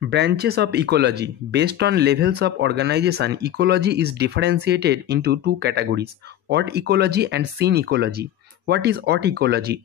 Branches of ecology. Based on levels of organization, ecology is differentiated into two categories, autecology and synecology. What is? Autecology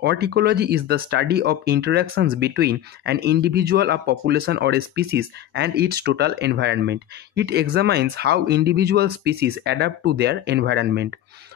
is the study of interactions between an individual, a population or a species and its total environment. It examines how individual species adapt to their environment.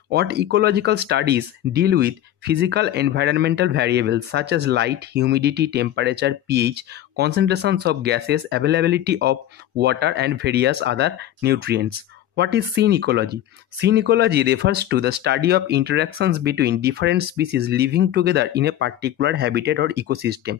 Autecological studies deal with physical environmental variables such as light, humidity, temperature, pH, concentrations of gases, availability of water and various other nutrients. What is synecology? Scene ecology refers to the study of interactions between different species living together in a particular habitat or ecosystem.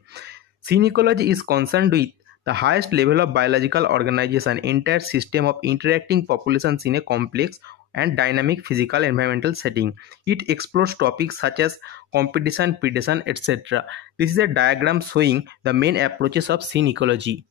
Synecology is concerned with the highest level of biological organization, entire system of interacting populations in a complex and dynamic physical environmental setting. It explores topics such as competition, predation, etc. This is a diagram showing the main approaches of synecology.